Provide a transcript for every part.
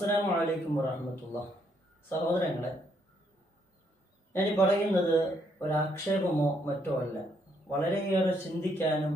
അസ്സലാമു വലൈക്കും വറഹമത്തുള്ള. സഹോദരങ്ങളെ ഞാൻ ഈ പറയുന്നത് ഒരാക്ഷേപമോ മറ്റോ അല്ല. വളരെയേറെ ചിന്തിക്കാനും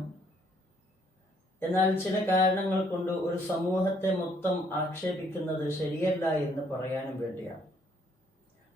എന്നാൽ ചില കാരണങ്ങൾ കൊണ്ട് ഒരു സമൂഹത്തെ മൊത്തം ആക്ഷേപിക്കുന്നത് ശരിയല്ല എന്ന് പറയാനും വേണ്ടിയാണ്.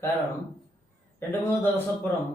കാരണം രണ്ട് മൂന്ന് ദിവസപ്പുറം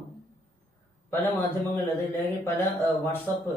പല മാധ്യമങ്ങളിൽ അല്ലെങ്കിൽ പല വാട്സപ്പ്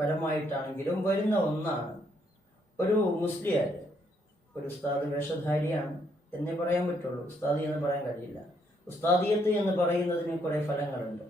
പരമായിട്ടാണെങ്കിലും വരുന്ന ഒന്നാണ് ഒരു മുസ്ലിയാർ ഒരു ഉസ്താദ് വേഷധാരിയാണ് എന്നേ പറയാൻ പറ്റുള്ളൂ. ഉസ്താദി എന്ന് പറയാൻ കഴിയില്ല. ഉസ്താദിയത്ത് എന്ന് പറയുന്നതിന് കുറെ ഫലങ്ങളുണ്ട്.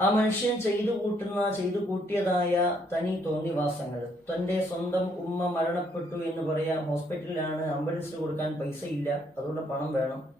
ആ മനുഷ്യൻ ചെയ്തു കൂട്ടുന്ന ചെയ്തു കൂട്ടിയതായ തനി തോന്നിവാസങ്ങൾ. തന്റെ സ്വന്തം ഉമ്മ മരണപ്പെട്ടു എന്ന് പറയാം ഹോസ്പിറ്റലിലാണ് ആംബുലൻസ് കൊടുക്കാൻ പൈസ ഇല്ല അതുകൊണ്ട് പണം വേണം.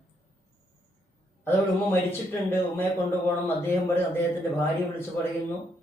അതുകൊണ്ട് ഉമ്മ മരിച്ചിട്ടുണ്ട്. ഉമ്മയെ കൊണ്ടുപോകണം. അദ്ദേഹം പറയും അദ്ദേഹത്തിന്റെ ഭാര്യ വിളിച്ചു പറയുന്നു.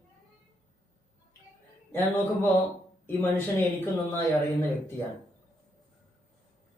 ഞാൻ നോക്കുമ്പോൾ ഈ മനുഷ്യനെ എനിക്ക് നന്നായി അറിയുന്ന വ്യക്തിയാണ്.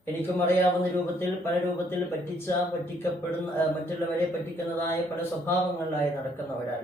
എനിക്കും അറിയാവുന്ന രൂപത്തിൽ പല രൂപത്തിൽ പറ്റിച്ച പറ്റിക്കപ്പെടുന്ന മറ്റുള്ളവരെ പറ്റിക്കുന്നതായ പല സ്വഭാവങ്ങളിലായി നടക്കുന്ന ഒരാൾ.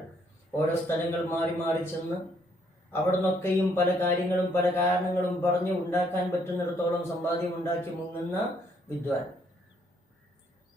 ഓരോ സ്ഥലങ്ങൾ മാറി മാറി ചെന്ന് അവിടെ നിന്നൊക്കെയും പല കാര്യങ്ങളും പല കാരണങ്ങളും പറഞ്ഞ് ഉണ്ടാക്കാൻ പറ്റുന്നിടത്തോളം സമ്പാദ്യം ഉണ്ടാക്കി മുങ്ങുന്ന വിദ്വാൻ.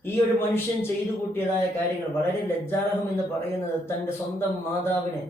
ഈ ഒരു മനുഷ്യൻ ചെയ്തു കൂട്ടിയതായ കാര്യങ്ങൾ വളരെ ലജ്ജാർഹം എന്ന് പറയുന്നത് തന്റെ സ്വന്തം മാതാവിനെ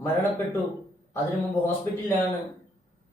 മരണപ്പെട്ടു അതിനു മുമ്പ് ഹോസ്പിറ്റലിലാണ്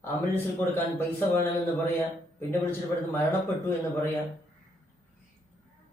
ആംബുലൻസിൽ കൊടുക്കാൻ പൈസ വേണമെന്ന് പറയാ പിന്നെ വിളിച്ചിട്ട് പെടുന്ന് മരണപ്പെട്ടു എന്ന് പറയാ.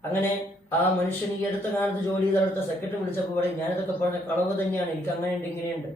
അങ്ങനെ ആ മനുഷ്യൻ ഈ അടുത്ത കാലത്ത് ജോലി ചെയ്ത അടുത്ത സെക്രട്ടറി വിളിച്ചപ്പോൾ പറയും ഞാനിതൊക്കെ പറഞ്ഞ കളവ് തന്നെയാണ് എനിക്ക് അങ്ങനെയുണ്ട് ഇങ്ങനെയുണ്ട്.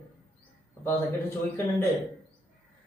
അപ്പൊ ആ സെക്രട്ടറി ചോദിക്കുന്നുണ്ട്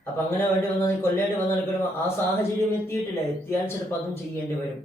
അപ്പൊ അങ്ങനെ വേണ്ടി വന്നാൽ നീ കൊല്ലേണ്ടി വന്നാൽ വരുമ്പോൾ ആ സാഹചര്യം എത്തിയിട്ടില്ല എത്തിയാൽ ചിലപ്പോൾ അതും ചെയ്യേണ്ടി വരും.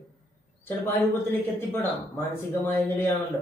ചിലപ്പോൾ ആ രൂപത്തിലേക്ക് എത്തിപ്പെടാം മാനസികമായ നിലയാണല്ലോ.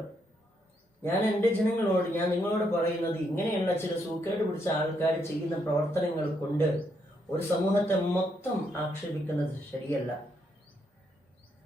ഞാൻ എന്റെ ജനങ്ങളോട് ഞാൻ നിങ്ങളോട് പറയുന്നത് ഇങ്ങനെയുള്ള ചില സൂക്കേട് പിടിച്ച ആൾക്കാർ ചെയ്യുന്ന പ്രവർത്തനങ്ങൾ കൊണ്ട് ഒരു സമൂഹത്തെ മൊത്തം ആക്ഷേപിക്കുന്നത് ശരിയല്ല.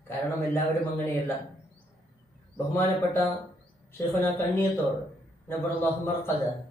കാരണം എല്ലാവരും അങ്ങനെയല്ല. ബഹുമാനപ്പെട്ട ഷെഫന കണ്ണിയത്തോട് മഹാനവരുടെ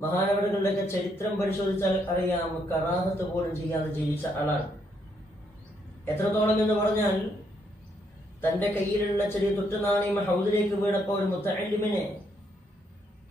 മഹാനവറുകളുടെയൊക്കെ ചരിത്രം പരിശോധിച്ചാൽ അറിയാം കറാഹത്ത് പോലും ചെയ്യാതെ ജീവിച്ച ആളാണ്. എത്രത്തോളം എന്ന് പറഞ്ഞാൽ തന്റെ കയ്യിലുള്ള ചെറിയ തൊട്ടുനാണയം ഹൗദിലേക്ക് വീണപ്പോ ഒരു മുത്തലിമിനെ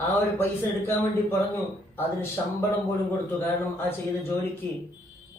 ആ ഒരു പൈസ എടുക്കാൻ വേണ്ടി പറഞ്ഞു. അതിന് ശമ്പളം പോലും കൊടുത്തു. കാരണം ആ ചെയ്ത ജോലിക്ക്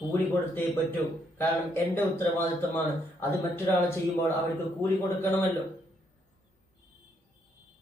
കൂലി കൊടുത്തേ പറ്റൂ. കാരണം എന്റെ ഉത്തരവാദിത്തമാണ്. അത് മറ്റൊരാൾ ചെയ്യുമ്പോൾ അവർക്ക് കൂലി കൊടുക്കണമല്ലോ.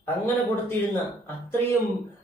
അങ്ങനെ കൊടുത്തിരുന്ന അത്രയും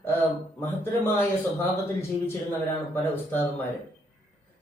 മഹത്തരമായ സ്വഭാവത്തിൽ ജീവിച്ചിരുന്നവരാണ് പല ഉസ്താദന്മാരും.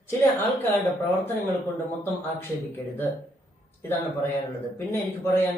ചില ആൾക്കാരുടെ പ്രവർത്തനങ്ങൾ കൊണ്ട് മൊത്തം ആക്ഷേപിക്കരുത്. ഇതാണ് പറയാനുള്ളത്. പിന്നെ എനിക്ക് പറയാൻ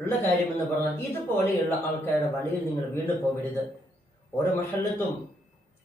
ഉള്ള കാര്യം എന്ന് പറഞ്ഞാൽ ഇതുപോലെയുള്ള ആൾക്കാരുടെ വലയിൽ നിങ്ങൾ വീണ്ടും പോകരുത് ഓരോ മഹല്ലത്തും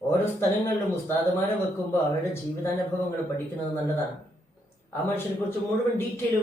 ഓരോ സ്ഥലങ്ങളിലും ഉസ്താദമാരെ വെക്കുമ്പോൾ അവരുടെ ജീവിതാനുഭവങ്ങൾ പഠിക്കുന്നത് നല്ലതാണ്. ആ മനുഷ്യനെ കുറിച്ച് മുഴുവൻ ഡീറ്റെയിൽ